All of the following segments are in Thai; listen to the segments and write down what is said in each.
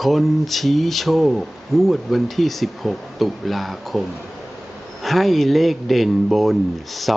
คนชี้โชค งวดวันที่ 16 ตุลาคม ให้เลขเด่นบน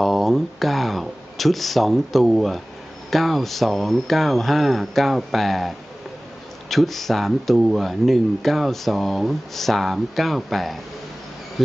2 9 ชุด 2 ตัว 92 95 98 ชุด 3 ตัว 192 398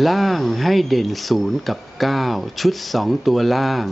ล่างให้เด่น0กับ 9 ชุด 2 ตัวล่าง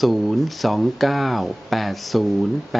20 29 80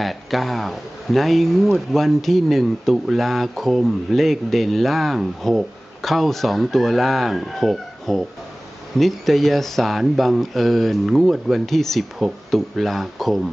89 ในงวดวันที่ 1 ตุลาคม เลขเด่นล่าง 6 เข้า 2 ตัวล่าง 6 6 นิตยสารบังเอิญงวดวันที่ 16 ตุลาคม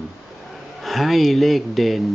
ให้เลขเด่น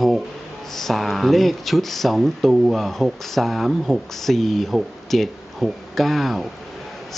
6 3 เลขชุด 2 ตัว 6 3 6 4 6 7 6 9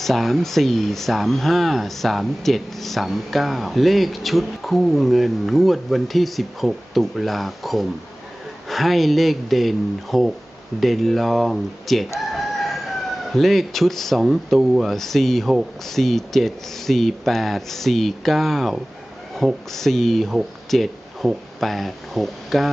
3 4 3 5 3 7 3 9เลขชุดคู่เงินงวดวันที่16ตุลาคม ให้เลขเด่น6เด่นรอง7เลขชุด2ตัว4 6 4 7 4 8 4 9 6 4 6 7 6 8 6 9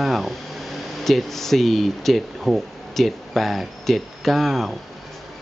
7 4 7 6 7 8 7 9 9 4 9 6 9 7 9 8เลขชุด3ตัว9 6 4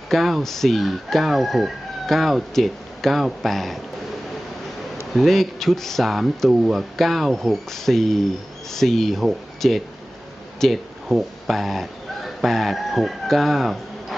4 6 7 7 6 8 8 6 9 3 7 4 1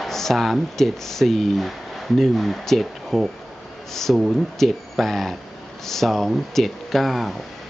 7 6 0 7 8 2 7 9